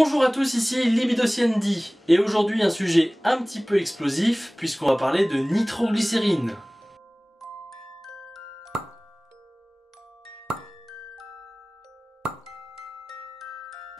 Bonjour à tous, ici Libidociendi et aujourd'hui un sujet un petit peu explosif puisqu'on va parler de nitroglycérine.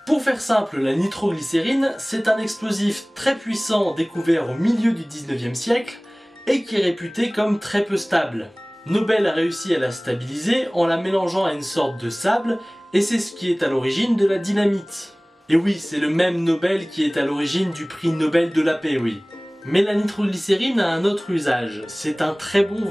Pour faire simple, la nitroglycérine, c'est un explosif très puissant découvert au milieu du 19e siècle et qui est réputé comme très peu stable. Nobel a réussi à la stabiliser en la mélangeant à une sorte de sable et c'est ce qui est à l'origine de la dynamite. Et oui, c'est le même Nobel qui est à l'origine du prix Nobel de la paix, oui. Mais la nitroglycérine a un autre usage, c'est un très bon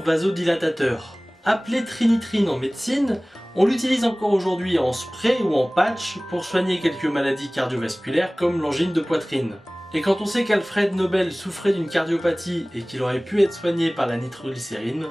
vasodilatateur. Appelé trinitrine en médecine, on l'utilise encore aujourd'hui en spray ou en patch pour soigner quelques maladies cardiovasculaires comme l'angine de poitrine. Et quand on sait qu'Alfred Nobel souffrait d'une cardiopathie et qu'il aurait pu être soigné par la nitroglycérine,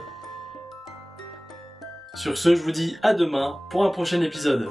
sur ce, je vous dis à demain pour un prochain épisode.